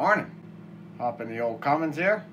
Morning. Hop in the old Cummins here.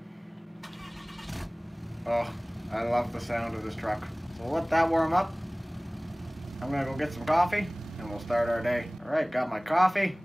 Oh, I love the sound of this truck. So we'll let that warm up. I'm gonna go get some coffee and we'll start our day. All right, got my coffee.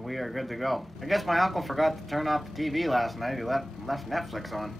We are good to go. I guess my uncle forgot to turn off the TV last night. He left, left Netflix on.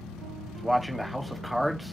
He's watching The House of Cards.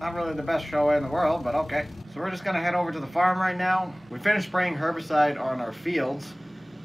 Not really the best show in the world, but okay. So we're just gonna head over to the farm right now. We finished spraying herbicide on our fields.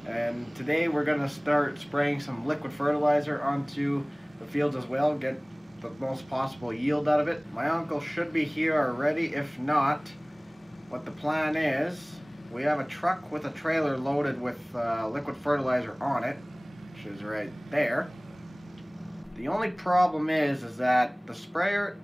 And today we're gonna start spraying some liquid fertilizer onto the fields as well. Get the most possible yield out of it. My uncle should be here already. If not, what the plan is, we have a truck with a trailer loaded with uh, liquid fertilizer on it, which is right there. The only problem is, is that the sprayer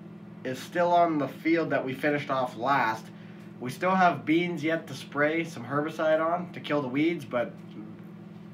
is still on the field that we finished off last. We still have beans yet to spray some herbicide on to kill the weeds, but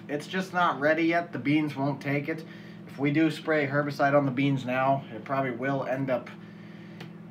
it's just not ready yet. The beans won't take it. If we do spray herbicide on the beans now, it probably will end up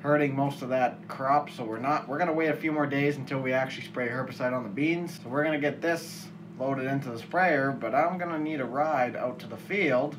hurting most of that crop. So we're not, we're gonna wait a few more days until we actually spray herbicide on the beans. So we're gonna get this loaded into the sprayer, but I'm gonna need a ride out to the field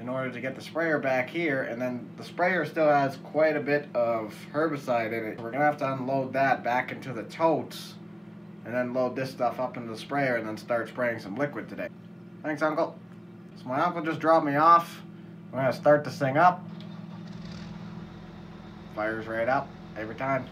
in order to get the sprayer back here. And then the sprayer still has quite a bit of herbicide in it. We're gonna have to unload that back into the totes and then load this stuff up into the sprayer and then start spraying some liquid today. Thanks, Uncle. So my uncle just dropped me off. We're gonna start this thing up. Fires right up every time.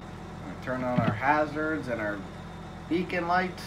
turn on our hazards and our beacon lights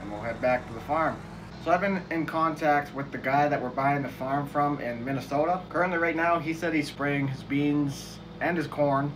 and we'll head back to the farm. So I've been in contact with the guy that we're buying the farm from in Minnesota. Currently right now he said he's spraying his beans and his corn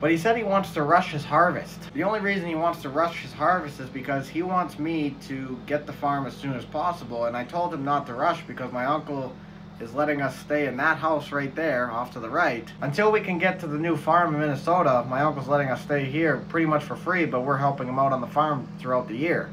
but he said he wants to rush his harvest. The only reason he wants to rush his harvest is because he wants me to get the farm as soon as possible. And I told him not to rush because my uncle is letting us stay in that house right there off to the right. Until we can get to the new farm in Minnesota, my uncle's letting us stay here pretty much for free, but we're helping him out on the farm throughout the year.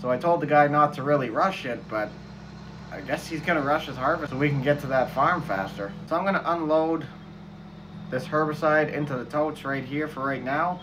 So I told the guy not to really rush it, but I guess he's gonna rush his harvest so we can get to that farm faster. So I'm gonna unload this herbicide into the totes right here for right now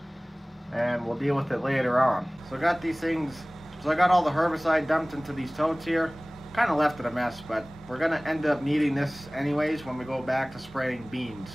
and we'll deal with it later on. So I got these things, so I got all the herbicide dumped into these totes here. Kind of left it a mess, but we're going to end up needing this anyways when we go back to spraying beans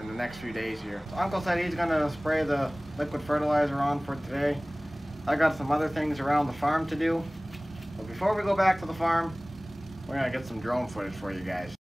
in the next few days here. So Uncle said he's going to spray the liquid fertilizer on for today. I got some other things around the farm to do. But before we go back to the farm, we're going to get some drone footage for you guys.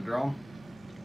The drone.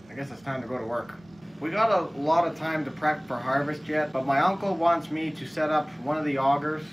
I guess it's time to go to work. We got a lot of time to prep for harvest yet, but my uncle wants me to set up one of the augers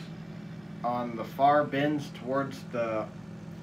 on the far bins towards the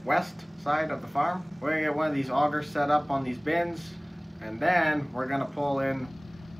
west side of the farm. We're gonna get one of these augers set up on these bins, and then we're gonna pull in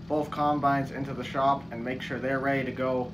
both combines into the shop and make sure they're ready to go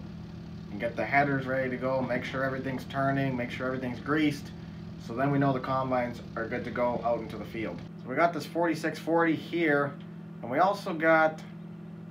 and get the headers ready to go, make sure everything's turning, make sure everything's greased, so then we know the combines are good to go out into the field. So we got this 4640 here, and we also got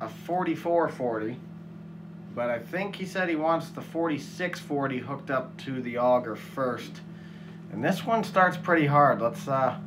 a 4440, but I think he said he wants the 4640 hooked up to the auger first. And this one starts pretty hard. Let's uh,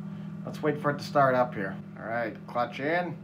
let's wait for it to start up here. All right, clutch in,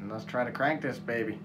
and let's try to crank this baby.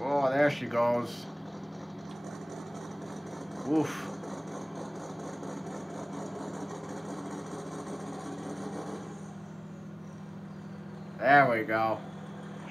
Oh, there she goes. Oof. There we go.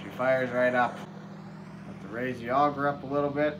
She fires right up. Have to raise the auger up a little bit.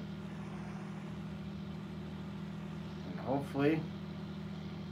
And hopefully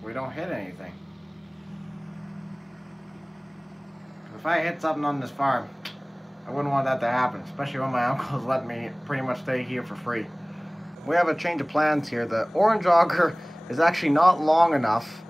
we don't hit anything. If I hit something on this farm, I wouldn't want that to happen, especially when my uncle's letting me pretty much stay here for free. We have a change of plans here. The orange auger is actually not long enough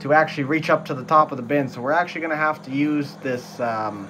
to actually reach up to the top of the bin. So we're actually going to have to use this um,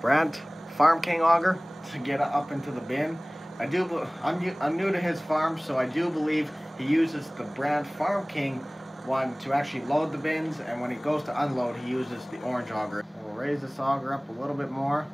Brandt Farm King auger to get up into the bin. I do. I'm new, I'm new to his farm, so I do believe he uses the Brandt Farm King one to actually load the bins, and when he goes to unload, he uses the orange auger. We'll raise this auger up a little bit more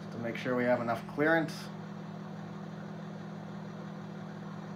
just to make sure we have enough clearance.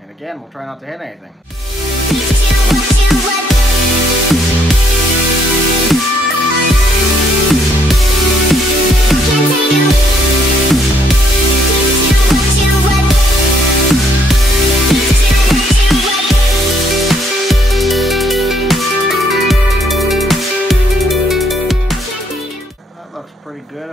And again, we'll try not to hit anything.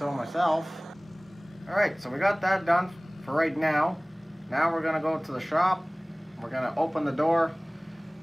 So myself. Alright, so we got that done for right now. Now we're gonna go to the shop. We're gonna open the door.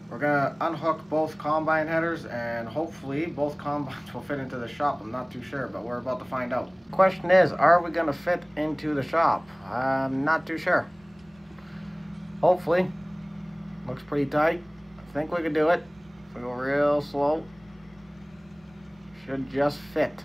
We're gonna unhook both combine headers and hopefully both combines will fit into the shop. I'm not too sure, but we're about to find out. Question is, are we gonna fit into the shop? I'm not too sure. Hopefully. Looks pretty tight. I think we can do it. If we go real slow. Should just fit.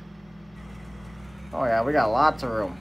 Oh yeah, we got lots of room.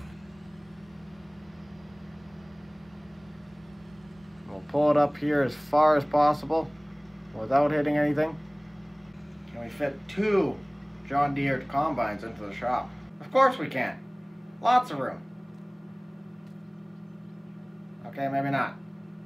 We'll pull it up here as far as possible without hitting anything. Can we fit two John Deere combines into the shop? Of course we can. Lots of room. Okay, maybe not.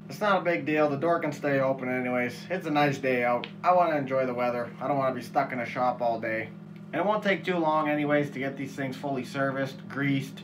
It's not a big deal. The door can stay open anyways. It's a nice day out. I want to enjoy the weather. I don't want to be stuck in a shop all day. And it won't take too long anyways to get these things fully serviced, greased,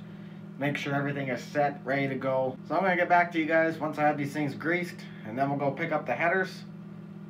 make sure everything is set, ready to go. So I'm going to get back to you guys once I have these things greased, and then we'll go pick up the headers,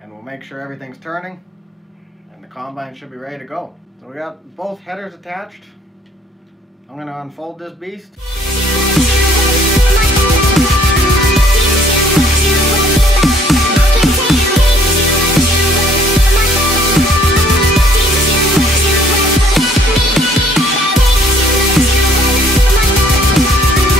and we'll make sure everything's turning, and the combine should be ready to go. So we got both headers attached. I'm going to unfold this beast.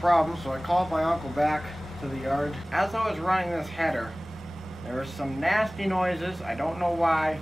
Problem, so I called my uncle back to the yard. As I was running this header, there were some nasty noises. I don't know why.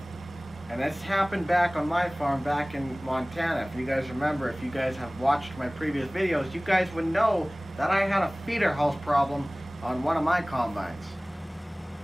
And this happened back on my farm back in Montana. If you guys remember, if you guys have watched my previous videos, you guys would know that I had a feeder house problem on one of my combines.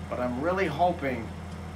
But I'm really hoping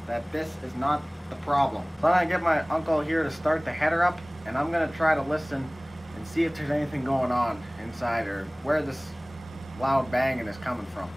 that this is not the problem. So I'm get my uncle here to start the header up and I'm gonna try to listen and see if there's anything going on inside or where this loud banging is coming from.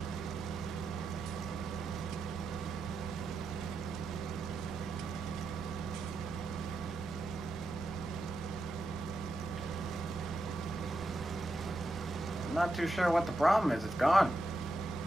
I'm not too sure what the problem is. It's gone.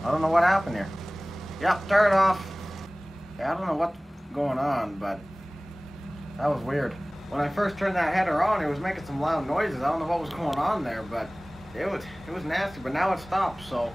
I don't know what happened here. Yep, turn it off. Yeah, I don't know what's going on, but that was weird. When I first turned that header on, it was making some loud noises. I don't know what was going on there, but it was it was nasty. But now it stopped, so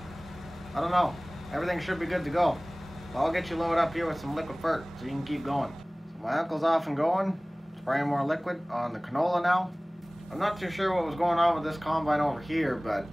I don't know. Everything should be good to go. But I'll get you loaded up here with some liquid fert so you can keep going. So my uncle's off and going, spraying more liquid on the canola now. I'm not too sure what was going on with this combine over here, but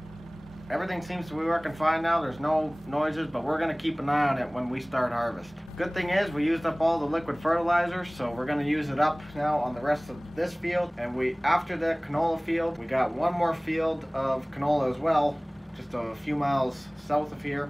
everything seems to be working fine now. There's no noises, but we're gonna keep an eye on it when we start harvest. Good thing is we used up all the liquid fertilizer, so we're gonna use it up now on the rest of this field. And we, after that canola field, we got one more field of canola as well, just a few miles south of here.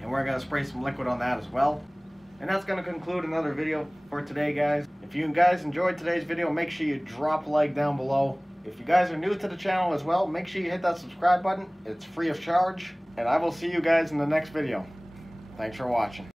And we're gonna spray some liquid on that as well. And that's going to conclude another video for today, guys. If you guys enjoyed today's video, make sure you drop a like down below. If you guys are new to the channel as well, make sure you hit that subscribe button. It's free of charge. And I will see you guys in the next video. Thanks for watching.